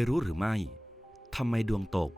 ยรู้หรือไม่ทำไมดวงตก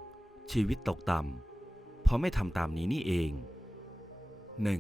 ชีวิตตกต่ำเพราะไม่ทำตามนี้นี่เอง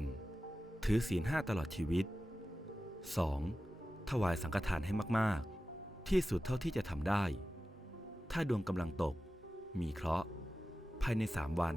1. ถือศีลห้าตลอดชีวิต 2. ถวายสังฆทานให้มาก ๆ ที่สุดเท่าที่จะทำได้ ถ้าดวงกำลังตก มีเคราะห์ ภายในสามวัน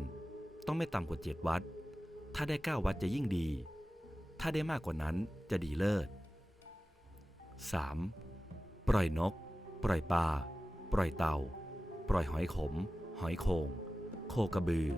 ต้องไม่ต่ำกว่าเจ็ดวัด ถ้าได้เก้าวัดจะยิ่งดี ถ้าได้มากกว่านั้นจะดีเลิศ 3. ปล่อยนก ปล่อยปลา ปล่อยเต่า ปล่อยหอยขม หอยโขงโคกระบือ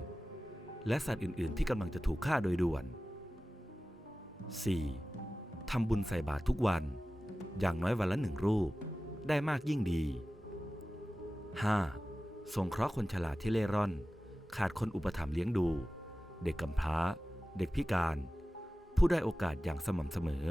และสัตว์อื่น ๆ ที่กำลังจะถูกฆ่าโดยด่วน 4. ทำบุญใส่บาตรทุกวัน อย่างน้อยวันละหนึ่งรูป ได้มากยิ่งดี 5. สงเคราะห์คนฉลาดที่เล่ร่อน ขาดคนอุปถัมภ์เลี้ยงดู เด็กกำพร้า เด็กพิการ ผู้ได้โอกาสอย่างสม่ำเสมอ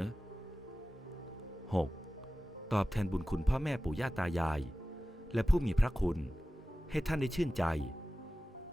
6. ตอบแทนบุญคุณพ่อแม่ปู่ย่าตายาย และผู้มีพระคุณ ให้ท่านได้ชื่นใจ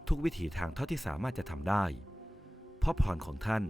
ทุกวิถีทางเท่าที่สามารถจะทำได้ เพราะพรของท่าน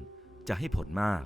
จะให้ผลมาก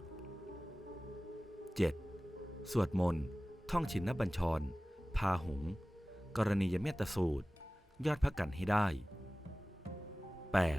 7. สวดมนต์ ท่องชินนบัญชร พาหุง กรณียเมตตาสูตร ยอดพระกันให้ได้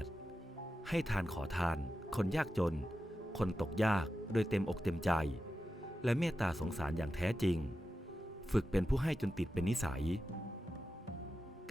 8. ให้ทานขอทาน คนยากจน คนตกยากโดยเต็มอกเต็มใจ และเมตตาสงสารอย่างแท้จริง ฝึกเป็นผู้ให้จนติดเป็นนิสัย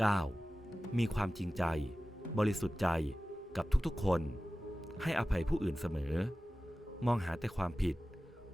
9. มีความจริงใจ บริสุทธิ์ใจกับทุกๆคน ให้อภัยผู้อื่นเสมอ มองหาแต่ความผิด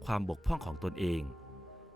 ความบกพร่องของตนเอง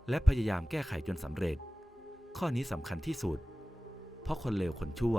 และพยายามแก้ไขจนสำเร็จ ข้อนี้สำคัญที่สุด เพราะคนเลวคนชั่ว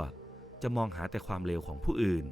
จะมองหาแต่ความเลวของผู้อื่น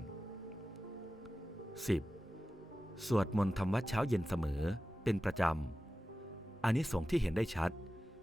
10. สวดมนต์ทำวัดเช้าเย็นเสมอเป็นประจำอานิสงส์ที่เห็นได้ชัด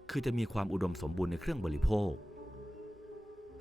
คือจะมีความอุดมสมบูรณ์ในเครื่องบริโภค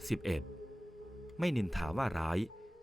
11. ไม่นินทาว่าร้าย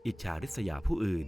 อิจฉาริษยาผู้อื่น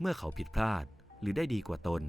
เมื่อเขาผิดพลาดหรือได้ดีกว่าตน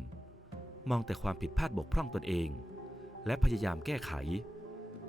มองแต่ความผิดพลาดบกพร่องตนเอง และพยายามแก้ไข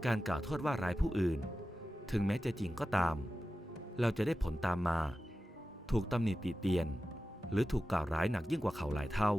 การกล่าวโทษว่าร้ายผู้อื่น ถึงแม้จะจริงก็ตาม เราจะได้ผลตามมา ถูกตำหนิติเตียน หรือถูกกล่าวร้ายหนักยิ่งกว่าเขาหลายเท่า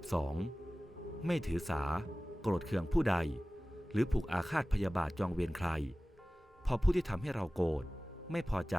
12. ไม่ถือสา โกรธเคืองผู้ใด หรือผูกอาฆาตพยาบาทจองเวรใคร พอผู้ที่ทำให้เราโกรธไม่พอใจ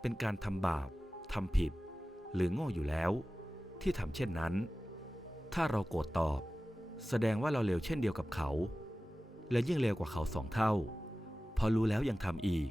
เป็นการทำบาปทำผิด หรือโง่อยู่แล้ว ที่ทำเช่นนั้น ถ้าเราโกรธตอบ แสดงว่าเราเลวเช่นเดียวกับเขา และยิ่งเลวกว่าเขาสองเท่า พอรู้แล้วยังทำอีก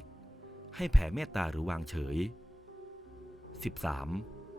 ให้แผ่เมตตาหรือวางเฉย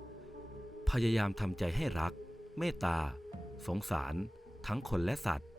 13. พยายามทำใจให้รัก เมตตา สงสาร ทั้งคนและสัตว์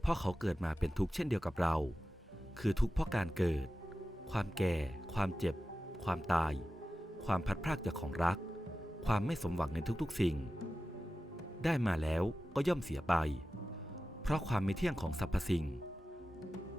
เพราะเขาเกิดมาเป็นทุกข์เช่นเดียวกับเรา คือทุกข์เพราะการเกิด ความแก่ ความเจ็บ ความตาย ความพัดพรากจากของรัก ความไม่สมหวังในทุกๆสิ่ง ได้มาแล้วก็ย่อมเสียไป เพราะความไม่เที่ยงของสรรพสิ่ง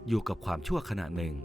อยู่กับความชั่วขณะหนึ่ง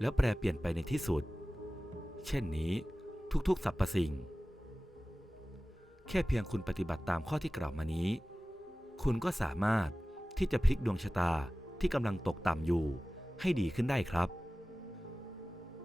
แล้วแปรเปลี่ยนไปในที่สุด เช่นนี้ทุกๆสรรพสิ่ง แค่เพียงคุณปฏิบัติตามข้อที่กล่าวมานี้ คุณก็สามารถที่จะพลิกดวงชะตาที่กำลังตกต่ำอยู่ ให้ดีขึ้นได้ครับ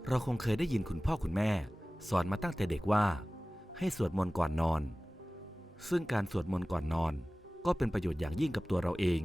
เราคงเคยได้ยินคุณพ่อคุณแม่ สอนมาตั้งแต่เด็กว่า ให้สวดมนต์ก่อนนอน ซึ่งการสวดมนต์ก่อนนอน ก็เป็นประโยชน์อย่างยิ่งกับตัวเราเอง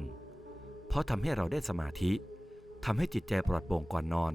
เพราะทำให้เราได้สมาธิทำให้จิตใจปลอดโปร่งก่อนนอน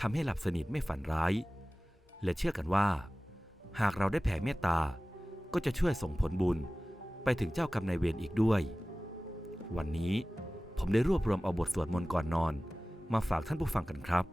ทำให้หลับสนิทไม่ฝันร้าย และเชื่อกันว่า หากเราได้แผ่เมตตา ก็จะช่วยส่งผลบุญไปถึงเจ้ากรรมนายเวรอีกด้วย วันนี้ผมได้รวบรวมเอาบทสวดมนต์ก่อนนอน มาฝากท่านผู้ฟังกันครับ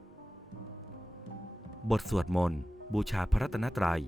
บทสวดมนต์บูชาพระรัตนตรัย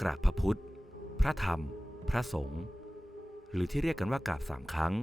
กราบพระพุทธ พระธรรม พระสงฆ์ หรือที่เรียกกันว่ากราบสามครั้ง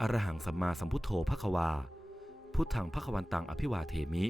อรหังสัมมาสัมพุทโธพระควา พุทธังพระควันตังอภิวาเทมิ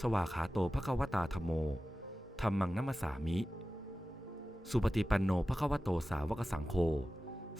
สวาขาโตพระควตาธรรมโมธรรมังนัมสสามิ สุปฏิปันโนพระควโตสาวกสังโฆ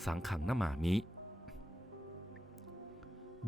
สังขังนามามิ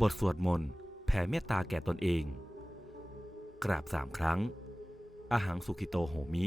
บทสวดมนต์แผ่เมตตาแก่ตนเอง กราบสามครั้ง อาหังสุขิโตโหมิ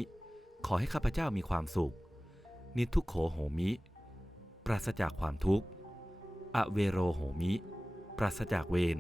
ขอให้ข้าพเจ้ามีความสุข นิทุกโขโหมิ ปราศจากความทุกข์ อเวโรโหมิ ปราศจากเวร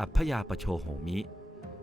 อัพยาปโชโหมิ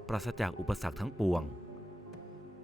ปราศจากอุปสรรคทั้งปวง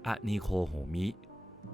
อนีโคโหมิ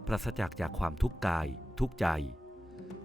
ปราศจากจากความทุกข์กาย ทุกใจ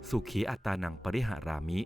สุขีอัตานังปริหารามิ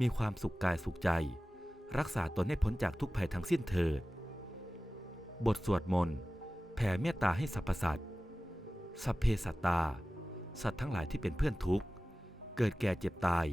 มีความสุขกายสุขใจ รักษาตนให้พ้นจากทุกภัยทั้งสิ้นเถิด บทสวดมนต์แผ่เมตตาให้สรรพสัตว์สัพเพสัตตา สัตว์ทั้งหลายที่เป็นเพื่อนทุกข์ เกิดแก่เจ็บตาย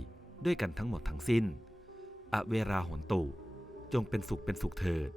ด้วยกันทั้งหมดทั้งสิ้น อเวราหนตุ จงเป็นสุขเป็นสุขเถิด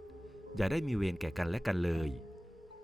อย่าได้มีเวรแก่กันและกันเลย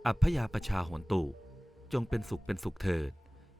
อัพยาประชาหนตุ จงเป็นสุขเป็นสุขเถิด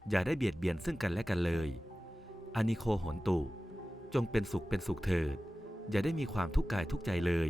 อย่าได้เบียดเบียนซึ่งกันและกันเลย อนิโคหนตุ จงเป็นสุขเป็นสุขเถิด อย่าได้มีความทุกข์กายทุกใจเลย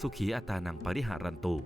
สุขีอัตานังปริหารันตุ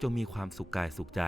จงมีความสุขกายสุขใจ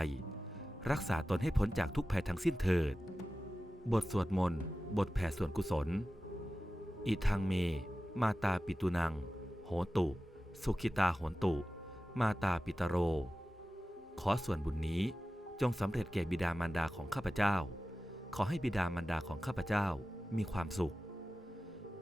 รักษาตนให้พ้นจากทุกภัยทั้งสิ้นเถิด บทสวดมนต์บทแผ่ส่วนกุศล อิทังเม มาตาปิตุนัง โหตุ สุขิตาโหตุ มาตาปิตโร ขอส่วนบุญนี้จงสำเร็จแก่บิดามารดาของข้าพเจ้า ขอให้บิดามารดาของข้าพเจ้ามีความสุข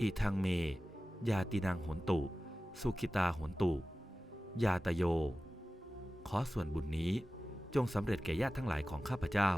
อิทังเม ยาตินางหนตุ สุขิตาหนตุ ยาตโย ขอส่วนบุญนี้จงสำเร็จแก่ญาติทั้งหลายของข้าพเจ้า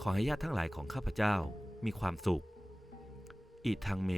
ขอให้ญาติทั้งหลายของข้าพเจ้ามีความสุข อิทังเม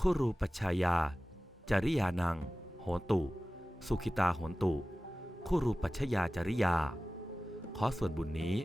คุรูปัชายา จริยานัง โหนตุ สุขิตาโหนตุคุรูปัชชยาจริยา ขอส่วนบุญนี้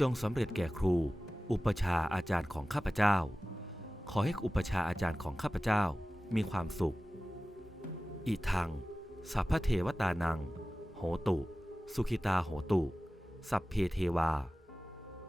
จงสำเร็จแก่ครู อุปชาอาจารย์ของข้าพเจ้า ขอให้อุปชาอาจารย์ของข้าพเจ้า มีความสุข อิทัง สัพพเทวตานัง โหตุ สุขิตาโหตุ สัพเพเทวา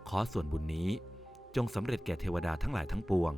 ขอส่วนบุญนี้จงสำเร็จแก่เทวดาทั้งหลายทั้งปวง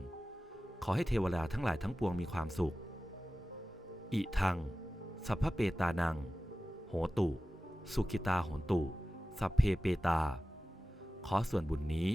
ขอให้เทวดาทั้งหลายทั้งปวงมีความสุข อิทัง สัพพเปตานัง โหตุ สุขิตาโหตุ สัพเพเปตา ขอส่วนบุญนี้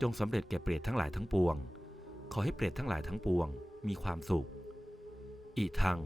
จงสำเร็จแก่เปรตทั้งหลายทั้งปวง ขอให้เปรตทั้งหลายทั้งปวงมีความสุข อิทัง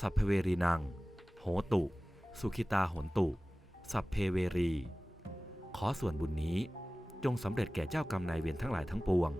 สัพเพเวรีนัง โหตุ สุขิตาโหตุ สัพเพเวรี ขอส่วนบุญนี้จงสำเร็จแก่เจ้ากรรมนายเวรทั้งหลายทั้งปวง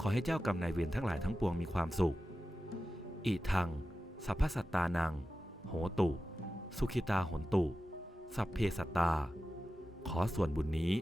ขอให้เจ้ากรรมนายเวรทั้งหลายทั้งปวงมีความสุข อิทัง สัพพสัตตานัง โหตุ สุขิตาโหตุ สัพเพสัตตา ขอส่วนบุญนี้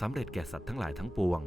สำเร็จแก่สัตว์ทั้งหลายทั้งปวง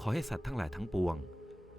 ขอให้สัตว์ทั้งหลายทั้งปวง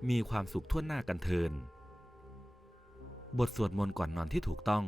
มีความสุขทั่วหน้ากันเทิน บทสวดมนต์ก่อนนอนที่ถูกต้อง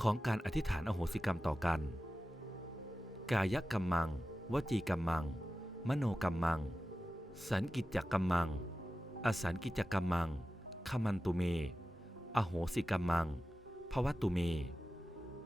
ของการอธิษฐานอโหสิกรรมต่อกัน กายกรรมัง วจีกรรมัง มโนกรรมัง สันกิจจกรรมัง อสันกิจกรรมังขมันตุเม อโหสิกรรมังภวตุเม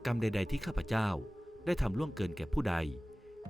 กรรมใด ๆ ที่ข้าพเจ้าได้ทำล่วงเกินแก่ผู้ใด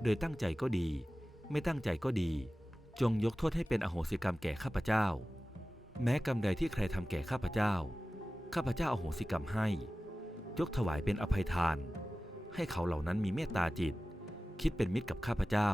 โดยตั้งใจก็ดี ไม่ตั้งใจก็ดี จงยกโทษให้เป็นอโหสิกรรมแก่ข้าพเจ้า แม้กรรมใดที่ใครทำแก่ข้าพเจ้า ข้าพเจ้าอโหสิกรรมให้ ยกถวายเป็นอภัยทาน ให้เขาเหล่านั้นมีเมตตาจิต คิดเป็นมิตรกับข้าพเจ้า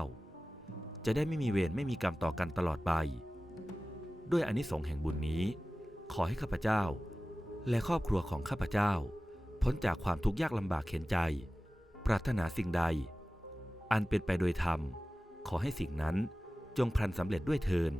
จะได้ไม่มีเวรไม่มีกรรมต่อกันตลอดไป ด้วยอานิสงส์แห่งบุญนี้ ขอให้ข้าพเจ้า และครอบครัวของข้าพเจ้า พ้นจากความทุกข์ยากลำบากเข็นใจ ปรารถนาสิ่งใด อันเป็นไปโดยธรรม ขอให้สิ่งนั้นจงพลันสำเร็จด้วยเทิน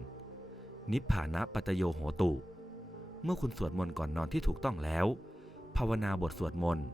นิพพานะปัตโยโหตุ เมื่อคุณสวดมนต์ก่อนนอนที่ถูกต้องแล้ว ภาวนาบทสวดมนต์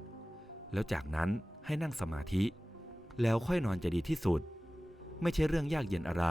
แล้วจากนั้นให้นั่งสมาธิ แล้วค่อยนอนจะดีที่สุด ไม่ใช่เรื่องยากเย็นอะไร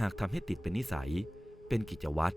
หากทำให้ติดเป็นนิสัย เป็นกิจวัตร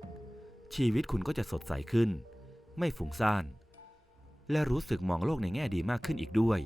ชีวิตคุณก็จะสดใสขึ้น ไม่ฝุ่งซ่าน และรู้สึกมองโลกในแง่ดีมากขึ้นอีกด้วย